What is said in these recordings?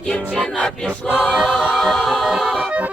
дівчина пішла,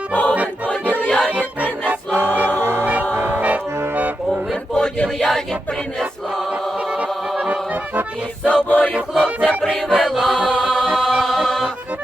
повен поділ я їх принесла, повен поділ я їх принесла, і з собою хлопця привела,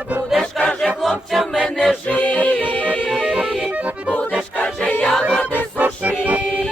будеш, каже, хлопче, в мене жить, будеш, каже, ягоди суши,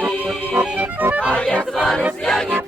а як звали з ягід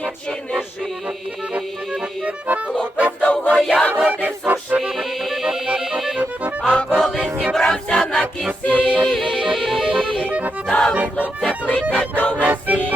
у жив, хлопець довго ягоди сушив, а коли зібрався на кисі, стали хлопця кликать до весіль.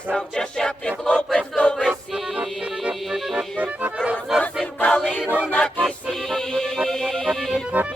Став чащати хлопець до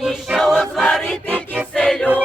нічого зварити киселю,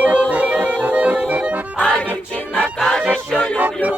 а дівчина каже, що люблю,